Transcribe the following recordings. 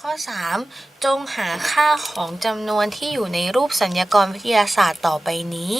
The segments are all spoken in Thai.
ข้อ 3 จงหาค่าของจำนวนที่อยู่ในรูปสัญญากรวิทยาศาสตร์ต่อไปนี้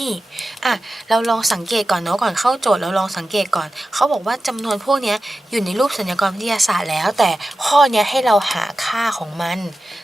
อะเราลองสังเกตก่อนเนาะก่อนเข้าโจทย์เราลองสังเกตก่อน เขาบอกว่าจำนวนพวกนี้อยู่ในรูปสัญญากรวิทยาศาสตร์แล้ว แต่ข้อนี้ให้เราหาค่าของมัน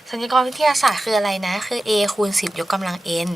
สัญญากรวิทยาศาสตร์คืออะไรนะ คือ a คูณ10 ยกกำลัง n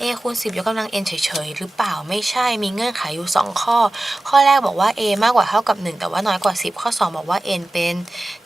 a คูณ10 ยกกำลัง n เฉยๆหรือเปล่าไม่ใช่มีเงื่อนไขอยู่ 2 ข้อ ข้อแรกบอกว่า a มากกว่าเท่ากับ 1 แต่ว่าน้อยกว่า 10 ข้อ 2 บอกว่า n เป็น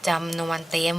จำนวนเต็ม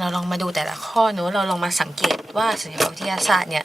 เราลองมาดูแต่ละข้อเนอะเราลองมาสังเกตว่าสัญญากรวิทยาศาสตร์เนี่ย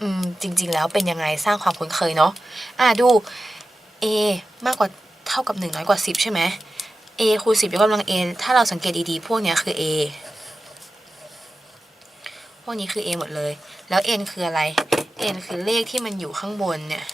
อืมจริง ๆ แล้วเป็นยังไงสร้างความคุ้นเคยเนาะอะดู a มากกว่าเท่ากับ1น้อยกว่า 10 ใช่ไหม a คูณ10ยกกำลัง n ถ้าเราสังเกตดีๆพวกเนี้ยคือ a พวกนี้คือ a หมดเลย แล้ว n คืออะไร n คือเลขที่มันอยู่ข้างบนเนี่ย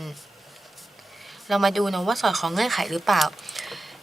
n เรามาดูนะว่าสอดคล้องเงื่อนไขหรือเปล่า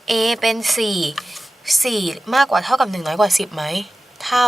a เป็น 4 4 มากกว่าเท่ากับ 1 น้อยกว่า 10ไหม เท่า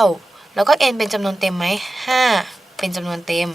แล้วก็ n เป็นจำนวนเต็มไหม 5 เป็นจำนวนเต็ม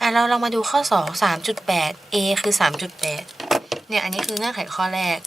อะ เราเรามาดูข้อ 2 3.8 a คือ 3.8 เนี่ย อันนี้คือเงื่อนไขข้อแรก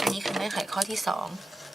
อันนี้คือเงื่อนไขข้อที่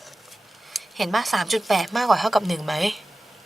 2 เห็นป่ะ3.8 มากกว่าเท่ากับ1ไหม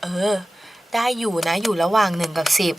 เออ ได้อยู่นะ อยู่ระหว่าง 1 กับ 10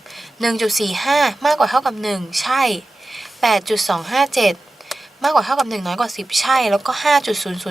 1.45 มากกว่าเท่ากับ 1 ใช่ 8.257 มากกว่าเท่ากับ1น้อยกว่า 10 ใช่ แล้วก็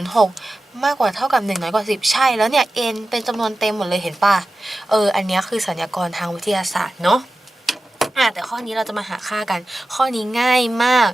5.006 มากกว่าเท่ากับ1น้อยกว่า 10 ใช่ แล้วเนี่ย n เป็นจำนวนเต็มหมดเลยเห็นป่ะ เออ อันนี้คือสัญญากรทางวิทยาศาสตร์เนาะอะแต่ข้อนี้เราจะมาหาค่ากัน ข้อนี้ง่ายมาก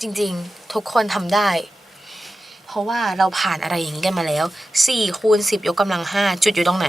จริงๆ ทุกคนทำได้ เพราะว่าเราผ่านอะไรอย่างนี้กันมาแล้ว4คูณ10 ยกกำลัง 5 จุดอยู่ตรงไหน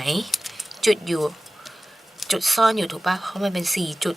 จุดอยู่จุดซ่อนอยู่ถูกปะเพราะมันเป็น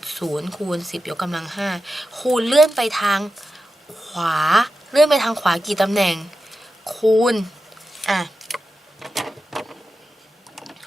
4.0 คูณ 10 ยกกำลัง 5 คูณเลื่อนไปทาง ขวา เลื่อนไปทางขวากี่ตำแหน่ง คูณ อะ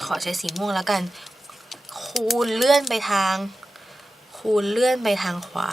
ขอใช้สีม่วงแล้วกัน คูณเลื่อนไปทาง คูณเลื่อนไปทางขวา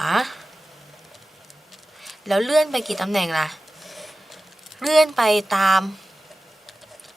แล้วเลื่อนไปกี่ตำแหน่งล่ะ เลื่อนไปตาม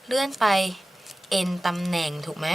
เลื่อนไป n ตำแหน่งถูกไหม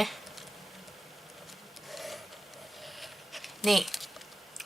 นี่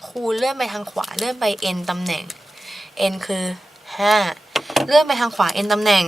คูณเลื่อนไปทางขวาเลื่อนไป n ตำแหน่ง n คือ 5 เลื่อนไปทางขวา n ตำแหน่ง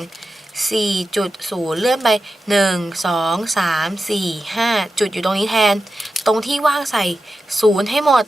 4.0 เลื่อนไป 1 2 3 4 5 จุดอยู่ตรงนี้แทน ตรงที่ว่างใส่ 0 ให้หมด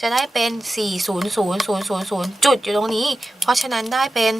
จะได้เป็น 4 0 0 0 0 0 จุดอยู่ตรงนี้ เพราะฉะนั้นได้เป็น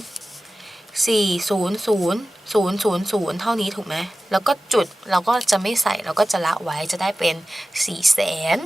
4 0 0 0 0 0 เท่านี้ถูกไหม แล้วก็จุดเราก็จะไม่ใส่เราก็จะละไว้จะได้เป็น 4 แสน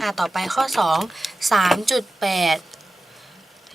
อะต่อไปข้อ 2 3.8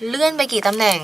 เลื่อนไปกี่ตำแหน่ง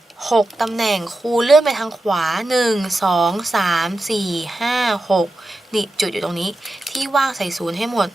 6 ตำแหน่งคูเลื่อนไปทางขวา 1 2 3 4 5 6 นี่จุดอยู่ตรงนี้ที่ว่างใส่ศูนย์ให้หมด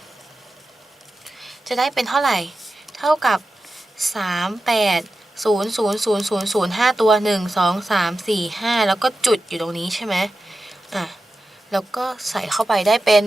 จะได้เป็นเท่าไหร่ เท่ากับ 3 8 0 0 0 0 0 5 ตัว 1 2 3 4 5 แล้วก็จุดอยู่ตรงนี้ใช่ไหมอะ แล้วก็ใส่เข้าไปได้เป็น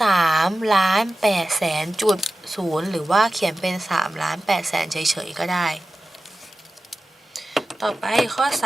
3ล้าน8แสนจุดศูนย์หรือว่าเขียนเป็น3ล้าน8แสนเฉยๆก็ได้ ต่อไปข้อ 3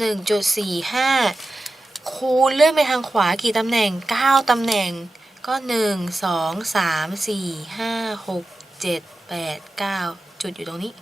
1.45 คูณเลื่อนไปทางขวากี่ตำแหน่ง 9 ตำแหน่ง ก็ 1 2 3 4 5 6 7 8 9 จุดอยู่ตรงนี้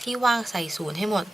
ที่ว่างใส่ศูนย์ให้หมด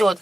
จุด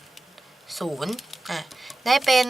ศูนย์อะ ได้เป็น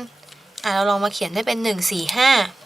อะ เราลองมาเขียนได้เป็น 1 4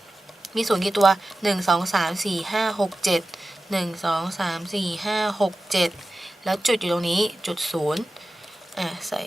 5 มีศูนย์กี่ตัว 1 2 3 4 5 6 7 1 2 3 4 5 6 7 แล้วจุดอยู่ตรงนี้จุดศูนย์อะใส่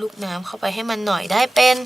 ลูกน้ำเข้าไปให้มันหน่อยได้เป็น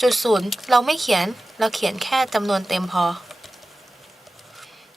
จุดศูนย์เราไม่เขียนเราเขียนแค่จำนวนเต็มพอ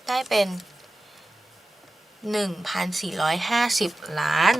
ได้เป็น 1,450 ล้าน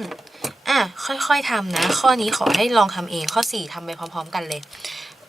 อะค่อยๆทำนะ ข้อนี้ขอให้ลองทำเองข้อ 4ทำไปพร้อม ๆ กันเลย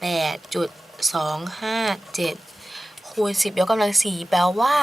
8.257 คูณ 10 ยกกำลัง 4 แปลว่า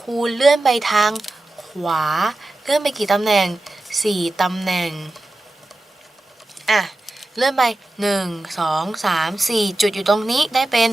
คูณเลื่อนไปทางขวา เลื่อนไปกี่ตำแหน่ง 4ตำแหน่ง อะ เลื่อนไป 1 2 3 4 จุดอยู่ตรงนี้ได้เป็น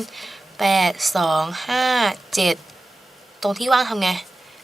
8 2 5 7 ตรงที่ว่างทำไง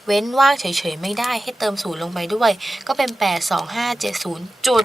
เว้นว่างเฉยๆ ไม่ได้ให้เติมศูนย์ลงไปด้วย ก็เป็น 8 2 5 7 0 จุด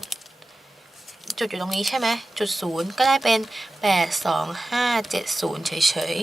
จุดอยู่ตรงนี้ใช่ไหมจุดศูนย์ก็ได้เป็นแปดสองห้าเจ็ดศูนย์เฉย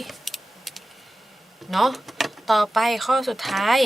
ๆ เนาะต่อไปข้อสุดท้าย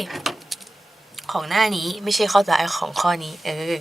ของหน้านี้ไม่ใช่ข้อสุดท้ายของข้อนี้ เออ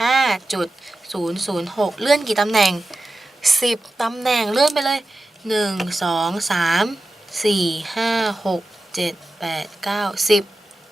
ห้าจุดศูนย์ศูนย์หกเลื่อนกี่ตำแหน่งสิบตำแหน่งเลื่อนไปเลยหนึ่งสองสามสี่ห้าหกเจ็ดแปดเก้าสิบ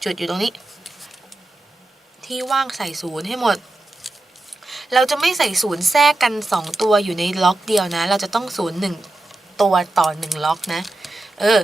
จุดอยู่ตรงนี้ ที่ว่างใส่ศูนย์ให้หมด เราจะไม่ใส่ศูนย์แทรกกัน2ตัวอยู่ในล็อกเดียวนะ เราจะต้องศูนย์หนึ่งตัวต่อ1ล็อกนะ เออ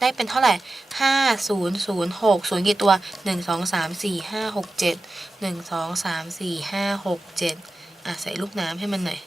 ได้เป็นเท่าไหร่ห้าศูนย์ศูนย์หกศูนย์กี่ตัวหนึ่งสองสามสี่ห้าหกเจ็ดหนึ่งสองสามสี่ห้าหกเจ็ดอะใส่ลูกน้ำให้มันหน่อย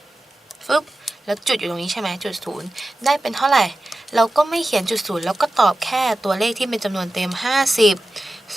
ฟึบแล้วจุดอยู่ตรงนี้ใช่ไหมจุดศูนย์ได้เป็นเท่าไหร่ เราก็ไม่เขียนจุดศูนย์แล้วก็ตอบแค่ตัวเลขที่เป็นจำนวนเต็มห้าสิบ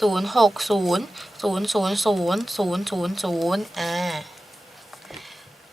ศูนย์หกศูนย์ศูนย์ศูนย์ศูนย์ศูนย์ศูนย์อ่า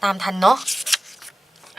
ตามทันเนาะ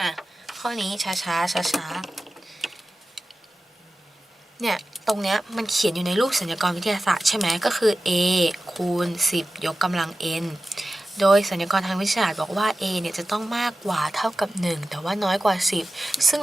อะข้อนี้ช้าช้าช้าช้า เนี่ยตรงเนี้ยมันเขียนอยู่ในรูปสัญญากรวิทยาศาสตร์ใช่ไหมก็คือ a คูณ 10 ยกกำลัง n โดยสัญญากรทางวิทยาศาสตร์บอกว่า a เนี่ยจะต้องมากกว่าเท่ากับ 1 แต่ว่าน้อยกว่า 10 ซึ่ง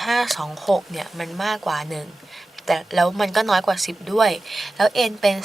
6.0526 เนี่ยมันมากกว่า 1 แต่แล้วมันก็น้อยกว่า 10 ด้วย แล้ว n เป็น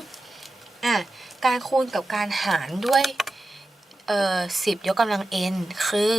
12อะการคูณกับการหารด้วยเอ่อสิบยกกำลัง n คือ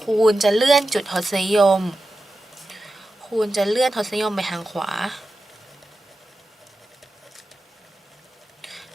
คูณจะเลื่อนจุดทศนิยม คูณจะเลื่อนทศนิยมไปทางขวา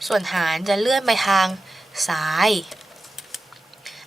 ส่วนหารจะเลื่อนไปทางซ้าย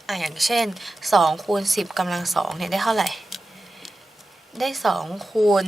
อะอย่างเช่น2คูณ10กำลัง2เนี่ยได้เท่าไหร่ ได้2คูณ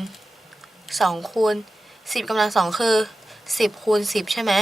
2คูณ10กำลัง2คือ 10คูณ10 ใช่ไหม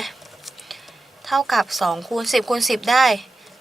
เท่ากับ2คูณ10คูณ10 ได้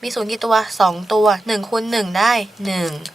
มีศูนย์กี่ตัว 2 ตัว1คูณ1ได้ 1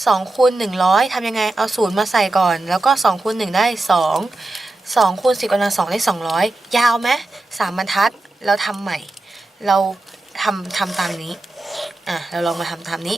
2คูณ100ทำยังไง เอาศูนย์มาใส่ก่อน แล้วก็2คูณ1ได้ 2 2คูณ10กำลัง2ได้ 200 ยาวไหมสามบรรทัด เราทำใหม่ เราทำทำตามนี้ อะ เราลองมาทำตามนี้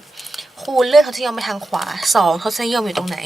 คูณเลื่อนทศนิยมไปทางขวา 2ทศนิยมอยู่ตรงไหน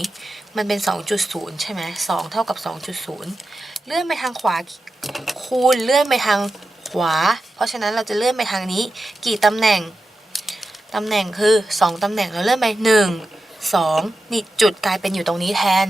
มันเป็น 2.0 ใช่ไหม2เท่ากับ 2.0 เลื่อนไปทางขวา คูณเลื่อนไปทางขวา เพราะฉะนั้นเราจะเลื่อนไปทางนี้ กี่ตำแหน่ง ตำแหน่งคือ 2ตำแหน่ง เราเลื่อนไป 1 2นี่จุดกลายเป็นอยู่ตรงนี้แทน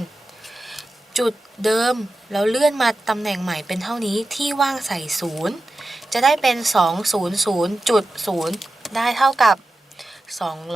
จุดเดิมแล้วเลื่อนมาตำแหน่งใหม่เป็นเท่านี้ที่ว่างใส่ศูนย์จะได้เป็น 200จุด0ได้เท่ากับ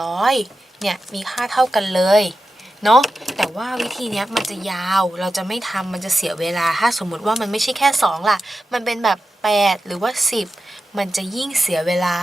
200 เนี่ย มีค่าเท่ากันเลยเนาะแต่ว่าวิธีเนี้ยมันจะยาวเราจะไม่ทำมันจะเสียเวลาถ้าสมมติว่ามันไม่ใช่แค่ 2 ล่ะ มันเป็นแบบ 8 หรือว่า 10 มันจะยิ่งเสียเวลา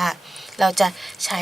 เราจะใช้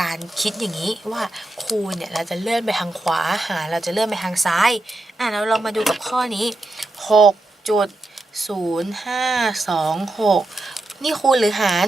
การคิดอย่างนี้ว่าคูณเนี่ยเราจะเลื่อนไปทางขวาหารเราจะเลื่อนไปทางซ้ายอะเราลองมาดูกับข้อนี้ 6 จุด 0 5 2 6 นี่คูณหรือหาร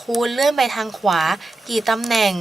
คูณเลื่อนไปทางขวา กี่ตำแหน่ง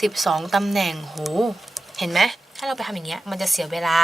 12 ตำแหน่งโหเห็นไหมถ้าเราไปทำอย่างเงี้ยมันจะเสียเวลา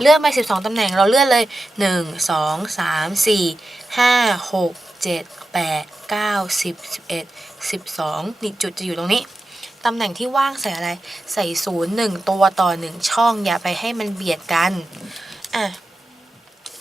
เลื่อนไป 12 ตำแหน่งเราเลื่อนเลย 1 2 3 4 5 6 7 8 9 10 11 12นี่จุดจะอยู่ตรงนี้ ตำแหน่งที่ว่างใส่อะไร ใส่ศูนย์หนึ่งตัวต่อหนึ่งช่อง อย่าไปให้มันเบียดกัน อะ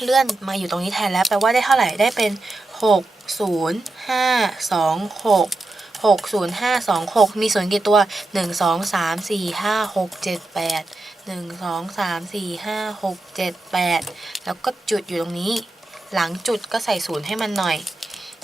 เลื่อนมาอยู่ตรงนี้แทนแล้ว แปลว่าได้เท่าไหร่ ได้เป็น 6 0 5 2 6 60526 มีส่วนกี่ตัว 1 2 3 4 5 6 7 8 1 2 3 4 5 6 7 8 แล้วก็จุดอยู่ตรงนี้ หลังจุดก็ใส่ศูนย์ให้มันหน่อย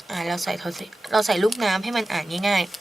อ่าเราใส่เราใส่ลูกน้ำให้มันอ่านง่ายๆ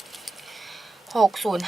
60526 0 0 0 0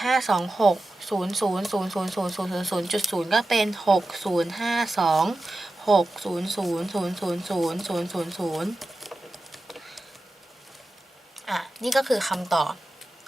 0 0 0 0 0 0จุดศูนย์ก็เป็น 6 0 5 2 6 0 0 0 0 0 0 0 0 0อะ นี่ก็คือคำตอบ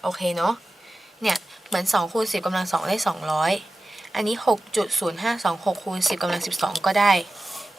โอเคเนาะ เนี่ยเหมือนสองคูณสิบกำลังสองได้สองร้อยอันนี้หกจุดศูนย์ห้าสองหกคูณสิบกำลังสิบสองก็ได้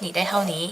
นี่ได้เท่านี้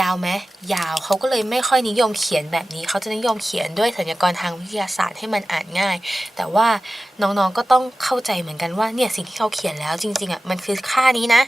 ยาวไหมยาวเขาก็เลยไม่ค่อยนิยมเขียนแบบนี้ เขาจะนิยมเขียนด้วยสัญญากรทางวิทยาศาสตร์ให้มันอ่านง่าย แต่ว่าน้องๆก็ต้องเข้าใจเหมือนกันว่าเนี่ยสิ่งที่เขาเขียนแล้วจริงๆอะมันคือค่านี้นะ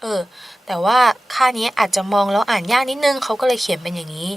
เออ แต่ว่าค่านี้อาจจะมองแล้วอ่านยากนิดนึงเขาก็เลยเขียนเป็นอย่างนี้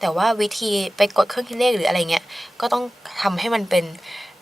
แต่ว่าวิธีไปกดเครื่องคิดเลขหรืออะไรเงี้ย ก็ต้องทำให้มันเป็น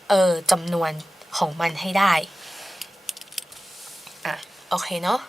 เออจำนวนของมันให้ได้ อะ โอเคเนาะ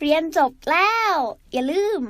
เรียนจบแล้ว อย่าลืม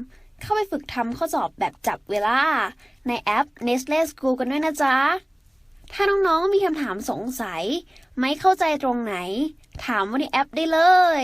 เข้าไปฝึกทำข้อสอบแบบจับเวลา ในแอป Nestle School กันด้วยนะจ๊ะ ถ้าน้องๆมีคำถามสงสัย ไม่เข้าใจตรงไหน ถามว่าในแอปได้เลย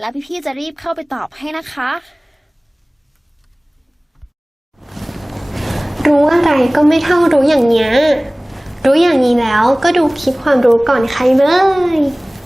แล้วพี่ๆจะรีบเข้าไปตอบให้นะคะ รู้อะไรก็ไม่เท่ารู้อย่างเนี้ยรู้อย่างนี้แล้วก็ดูคลิปความรู้ก่อนใครเลย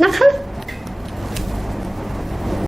นะคะ